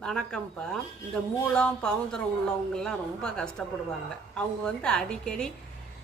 வணக்கம்ப்பா. இந்த மூலம் பவுந்தரம் உள்ளவங்கெல்லாம் ரொம்ப கஷ்டப்படுவாங்க. அவங்க வந்து அடிக்கடி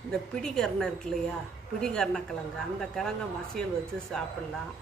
இந்த பிடிகரணை இருக்கு இல்லையா? பிடிகரண கிழங்கு. அந்த கிழங்கை மசியல் வச்சு சாப்பிட்லாம்.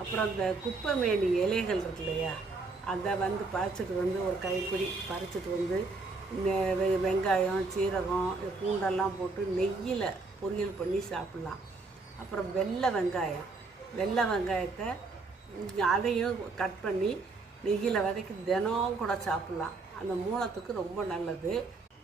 அப்புறம் இந்த குப்பைமேனி இலைகள் இருக்கு இல்லையா? அதை வந்து பறிச்சிட்டு வந்து ஒரு கைப்பிடி பறிச்சிட்டு வந்து வெங்காயம் சீரகம் பூண்டெல்லாம் போட்டு நெய்யில் பொரியல் பண்ணி சாப்பிட்லாம். அப்புறம் வெள்ளை வெங்காயம். வெள்ளை வெங்காயத்தை அதையும் கட் பண்ணி நெய்யில் வதக்கி தினம் கூட சாப்பிட்லாம். அந்த மூலத்துக்கு ரொம்ப நல்லது.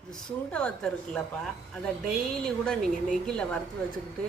இது சுண்டை வத்தை இருக்குல்லப்பா. அதை டெய்லி கூட நீங்கள் நெய்யில் வறுத்து வச்சுக்கிட்டு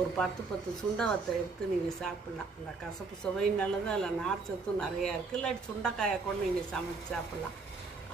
ஒரு பத்து பத்து சுண்டை வத்தை எடுத்து நீங்கள் சாப்பிட்லாம். அந்த கசப்பு சுவையும் நல்லது அதில் நார் சத்தும் நிறையா இருக்குது இல்லாட்டி சுண்டைக்காயை கூட நீங்கள் சமைச்சு சாப்பிட்லாம்.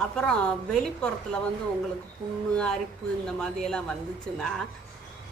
அப்புறம் வெளிப்புறத்தில் வந்து உங்களுக்கு புண்ணு அரிப்பு இந்த மாதிரியெல்லாம் வந்துச்சுன்னா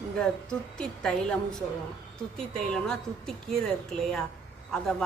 இந்த துத்தி தைலம்னு சொல்லணும் துத்தி தைலம்னா துத்தி கீரை இருக்கு இல்லையா? அதை வ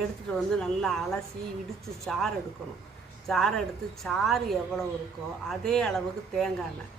எடுத்துகிட்டு வந்து நல்லா அலசி இடித்து சாறு எடுக்கணும். சாறு எடுத்து சாறு எவ்வளோ இருக்கோ அதே அளவுக்கு தேங்காய் எண்ணெய்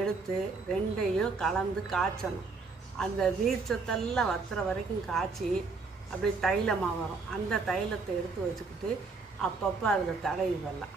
எடுத்து ரெண்டையும் கலந்து காய்ச்சணும். அந்த நீர்ச்சத்தெல்லாம் வத்துற வரைக்கும் காய்ச்சி அப்படியே தைலமாக வரும். அந்த தைலத்தை எடுத்து வச்சுக்கிட்டு அப்பப்போ அதில் தடவி வரலாம்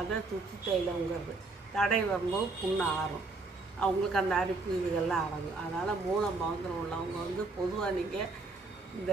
அதை துத்தி தைலங்கிறது தடை வரும்போது புண்ணு ஆறும். அவங்களுக்கு அந்த அரிப்பு இதுகள்லாம் அடங்கும். அதனால் மூலம் மகந்திரம் உள்ளவங்க வந்து பொதுவாக நீங்கள் இந்த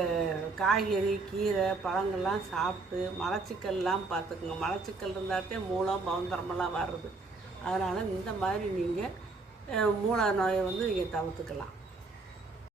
காய்கறி கீரை பழங்கள்லாம் சாப்பிட்டு மலச்சிக்கல்லாம் பார்த்துக்குங்க. மலச்சிக்கல் இருந்தாத்தே மூலம் பவுந்தரமெல்லாம் வர்றது. அதனால் இந்த மாதிரி நீங்கள் மூல நோயை வந்து நீங்கள் தவிர்த்துக்கலாம்.